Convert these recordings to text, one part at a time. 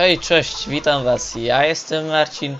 Hej, cześć, witam was. Ja jestem Marcin,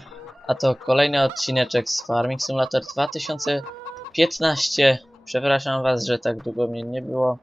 a to kolejny odcineczek z Farming Simulator 2015. Przepraszam was, że tak długo mnie nie było,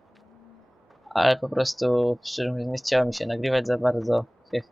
ale po prostu szczerze mówiąc nie chciało mi się nagrywać za bardzo.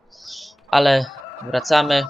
Ale wracamy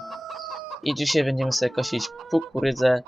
i dzisiaj będziemy sobie kosić kukurydzę.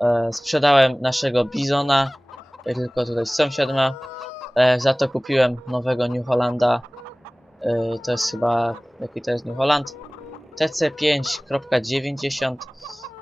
E, sprzedałem naszego bizona, tylko tutaj sąsiad ma. E, za to kupiłem nowego New Hollanda. E, to jest chyba, jaki to jest New Holland? TC5.90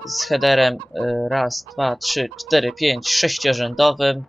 z headerem e, raz, dwa, trzy, cztery, pięć, sześciorzędowym.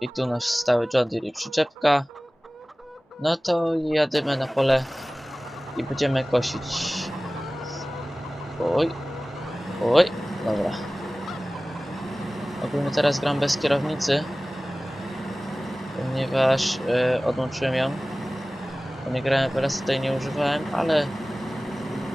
I tu nasz stały John Deere przyczepka. No to jadymy na pole i będziemy kosić. Oj, oj, dobra. Ogólnie teraz gram bez kierownicy, ponieważ e, odłączyłem ją. Bo nie grałem teraz tutaj nie używałem, ale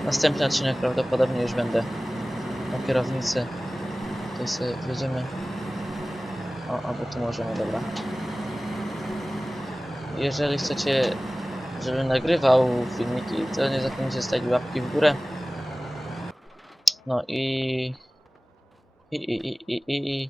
następny odcinek prawdopodobnie już będę na kierownicy. Tutaj sobie wjedziemy. O, albo tu możemy, dobra. Jeżeli chcecie, żebym nagrywał filmiki, to nie zapomnijcie stawić łapki w górę. No i... I, i, i, i, i, i...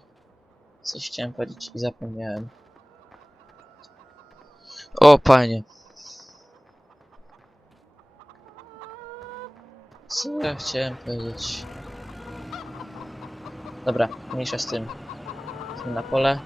Coś chciałem powiedzieć i zapomniałem. O, panie. Co ja chciałem powiedzieć? Dobra, mniejsza z tym. Idźmy na pole.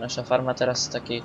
Nasza farma teraz z takiej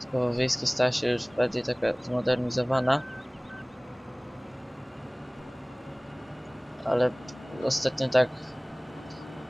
typowo wiejskiej stała się już bardziej taka zmodernizowana. Ale ostatnio tak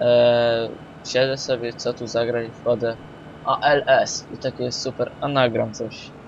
e, siedzę sobie, co tu zagrać, wchodzę ALS i takie jest super, a nagram coś.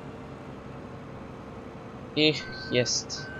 I jest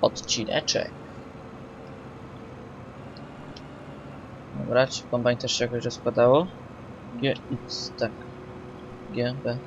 odcineczek. Dobra, czy kombajn też się jakoś rozkładało? G, X, tak. G, B.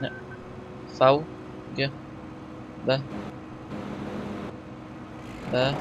Nie. V, G, B. B,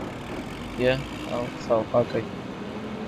G, V, V, okej.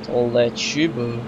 To lecimy.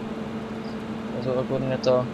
To ogólnie to...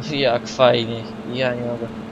Jak fajnie, ja nie mogę.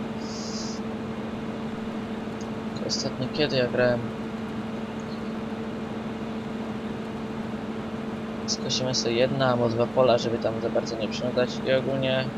Ostatnio kiedy ja grałem? Skosimy sobie jedna albo dwa pola, żeby tam za bardzo nie przynudzać i ogólnie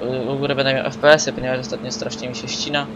u- góry będę miał FPS-y, ponieważ ostatnio strasznie mi się ścina.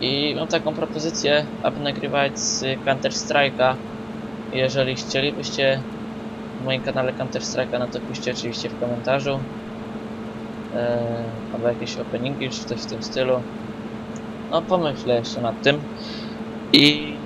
I mam taką propozycję, aby nagrywać z Counter Strike'a. Jeżeli chcielibyście w moim kanale Counter Strike'a, no to piszcie oczywiście w komentarzu. Eee, albo jakieś openingi, czy coś w tym stylu. No pomyślę jeszcze nad tym. I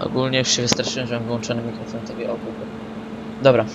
ogólnie już się wystraszyłem, że mam wyłączony mikrofon tobie o Google. Dobra.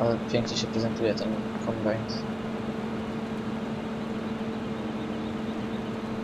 Ale pięknie się prezentuje ten kombajn.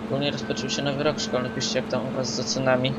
Ogólnie rozpoczął się nowy rok szkolny. Piszcie jak tam u was z ocenami.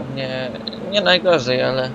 U mnie nie najgorzej, ale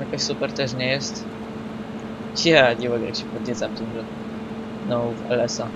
jakoś super też nie jest. Ja nie mogę jak się podniecam tym, że no w LS-a.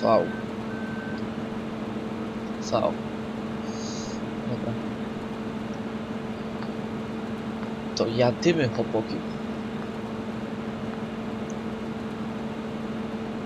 V. V. Dobra. To jadymy chłopaki.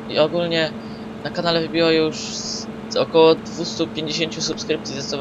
I ogólnie na kanale wybiło już około 250 subskrypcji, za co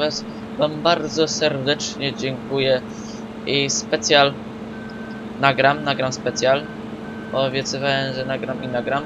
wam bardzo serdecznie dziękuję i specjal nagram, nagram specjal. Obiecywałem, że nagram i nagram,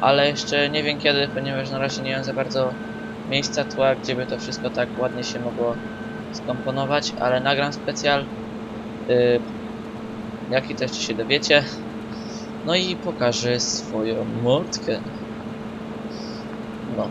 ale jeszcze nie wiem kiedy, ponieważ na razie nie mam za bardzo miejsca tła, gdzie by to wszystko tak ładnie się mogło skomponować, ale nagram specjal. Yy, jaki to jeszcze się dowiecie. No i pokażę swoją mordkę. No.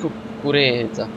Kukurydza.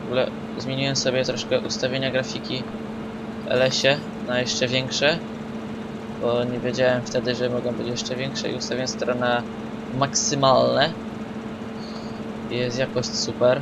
W ogóle zmieniłem sobie troszkę ustawienia grafiki LS-ie na jeszcze większe, bo nie wiedziałem wtedy, że mogą być jeszcze większe i ustawiłem stronę na maksymalne. Jest jakość super.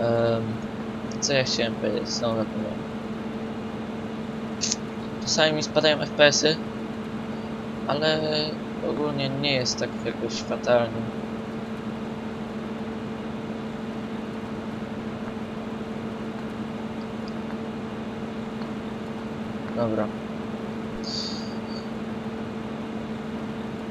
Em, co ja chciałem powiedzieć? Znowu zapomniałem. Czasami mi spadają FPS-y, ale ogólnie nie jest tak jakoś fatalnie. Dobra.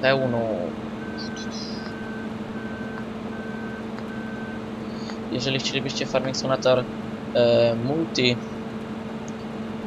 Pełno. Jeżeli chcielibyście Farming Simulator e, Multi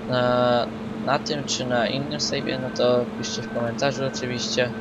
na, na tym czy na innym save'ie, no to piszcie w komentarzu oczywiście.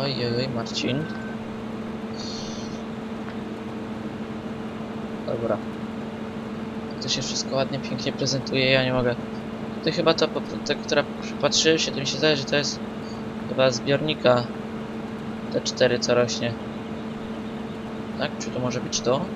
Oj, oj, Marcin. Dobra. To się wszystko ładnie, pięknie prezentuje, ja nie mogę. Ty chyba to, po- ta, która patrzyłem się, to mi się zdaje, że to jest chyba zbiornika te cztery co rośnie. Tak? Czy to może być to?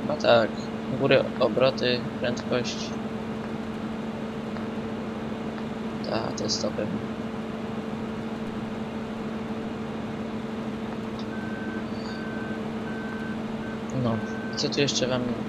Chyba tak. Góry, obroty, prędkość. Tak, to jest to pewnie. No, co tu jeszcze wam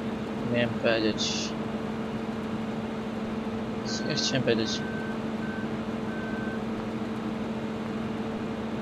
miałem powiedzieć? Co ja chciałem powiedzieć?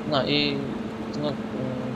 No i no,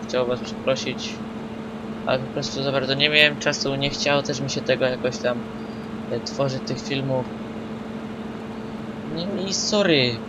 chciałbym was przeprosić, ale po prostu za bardzo nie miałem czasu, nie chciało też mi się tego jakoś tam e, tworzyć tych filmów. Nie, i sorry.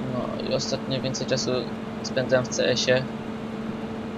No i ostatnio więcej czasu spędzam w CS-ie,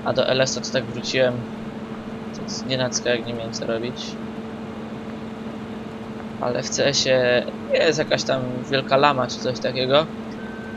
a do LS-a tak wróciłem tak z nienacka, jak nie miałem co robić. Ale w CS-ie jest jakaś tam wielka lama czy coś takiego.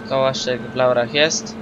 Kałaszek w laurach jest.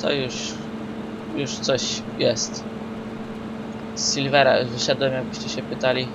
To już, już coś jest. Z Silvera wyszedłem, jakbyście się pytali.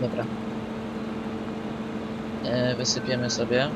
Dobra. E, wysypiemy sobie.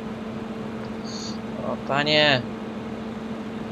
O, panie!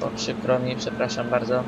O, przykro mi, przepraszam bardzo.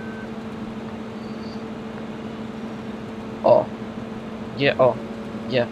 O! Je, o! Je.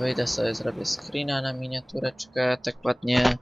Wyjdę sobie, zrobię screena na miniatureczkę, tak ładnie.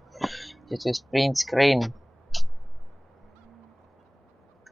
Gdzie tu jest print screen?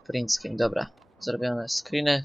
Print screen, dobra. Zrobione screeny.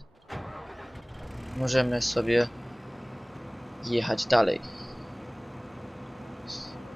Możemy sobie jechać dalej.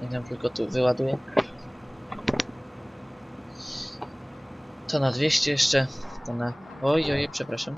Ja tam tylko tu wyładuję. To na 200 jeszcze. To na... Oj, oj, przepraszam.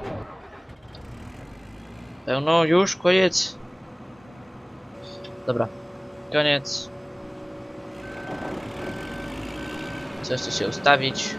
Pełno, już, koniec. Dobra, koniec. Co jeszcze się ustawić?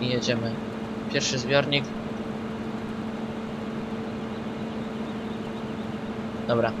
I jedziemy. Pierwszy zbiornik. Dobra.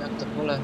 Jak to pole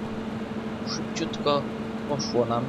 szybciutko poszło nam.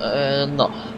Eee, no.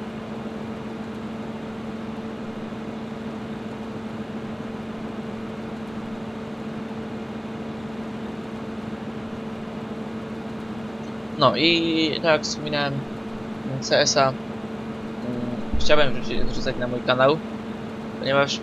No i tak jak wspominałem, CS-a mm, chciałem wrzucić, na mój kanał, ponieważ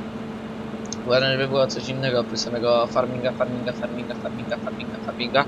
uważam, żeby było coś innego oprócz samego farminga, farminga, farminga, farminga, farminga, farminga.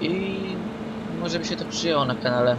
I może by się to przyjęło na kanale.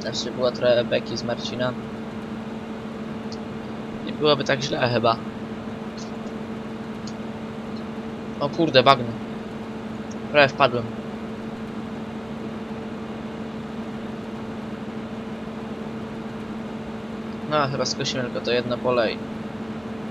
Znaczy była trochę beki z Marcina. Nie byłoby tak źle chyba. O kurde, bagno. Prawie wpadłem. No, chyba skosimy tylko to jedno pole i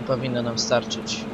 powinno nam starczyć.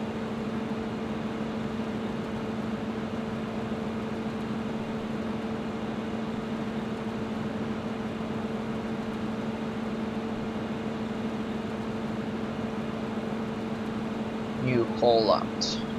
New Holland.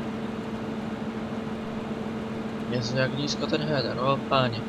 Jezu, jak nisko ten header, o panie.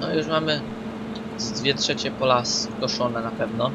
No już mamy z dwie trzecie pola skoszone na pewno.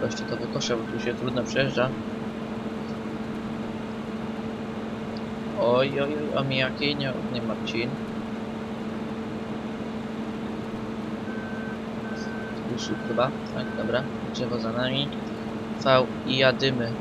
Goście to wykoszę, bo tu się trudno przejeżdża. Oj, oj, oj, omijaki, nie, nie Marcin. Słup chyba. Tak, dobra. Drzewo za nami. V i jadymy.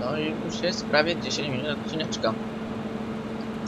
No i już jest prawie 10 minut odcineczka.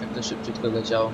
Tak to szybciutko leciało.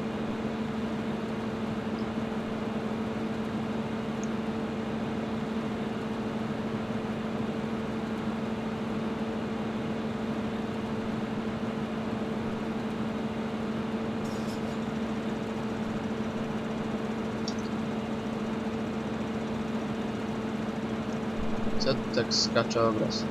Co tak skacze obraz?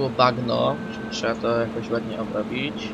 było bagno, trzeba to jakoś ładnie obrobić.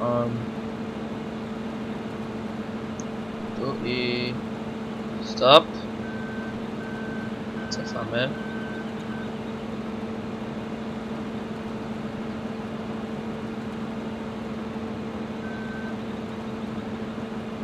Um, tu i stop. Cofamy.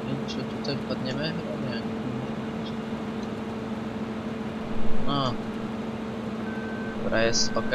I czy tutaj wpadniemy? Chyba nie. O. Dobra, jest ok.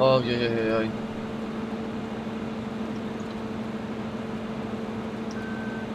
Oj, oj, oj, oj.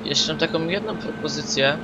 Jeszcze mam taką jedną propozycję,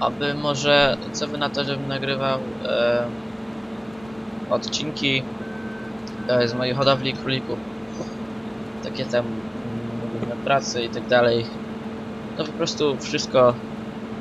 aby może, co wy na to, żebym nagrywał e, odcinki z mojej hodowli królików. Takie tam mm, na pracy i tak dalej. No po prostu wszystko,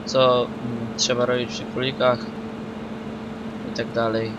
co mm, trzeba robić przy królikach i tak dalej.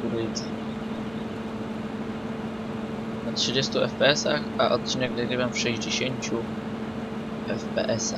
Królicy. Na 30 fps, a odcinek nagrywam w 60 fps.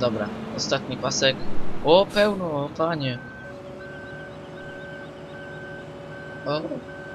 Dobra, ostatni pasek. O, pełno, panie. O,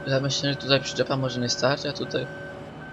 ja myślę, że tutaj przyczepa może nie stać, a tutaj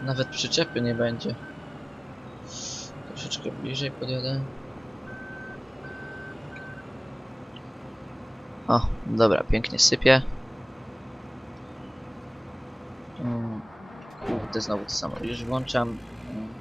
nawet przyczepy nie będzie. Troszeczkę bliżej podjadę. O, dobra, pięknie sypie. Mm, Kurde, znowu to samo. Już włączam. mm.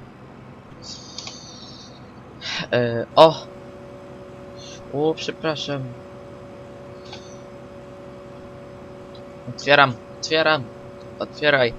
E, o! O, przepraszam. Otwieram, otwieram. Otwieraj.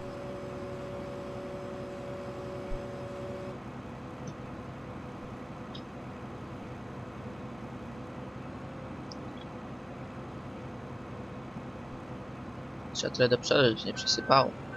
Trzeba trochę do przodu, nie przysypało.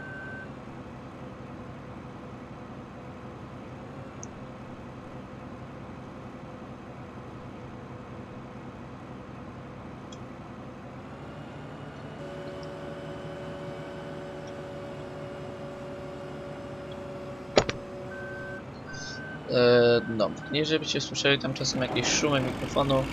E, no, nie żebyście słyszeli tam czasem jakieś szumy mikrofonu.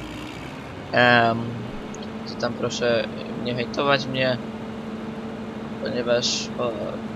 To tam proszę nie hejtować mnie, ponieważ o,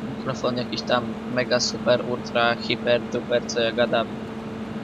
mikrofon jakiś tam mega super, ultra, hiper, duper, co ja gadam.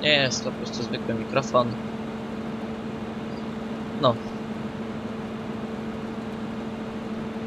Nie jest to po prostu zwykły mikrofon. No.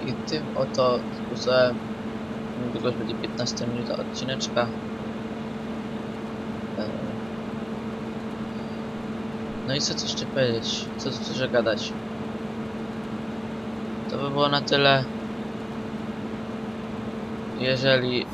I tym oto sposobem już będzie 15 minut odcineczka. E, No i co tu jeszcze powiedzieć? Co tu dużo gadać? To by było na tyle. Jeżeli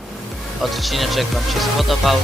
odcineczek Wam się spodobał,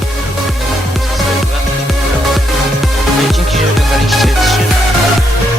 no i dzięki, że oglądaliście.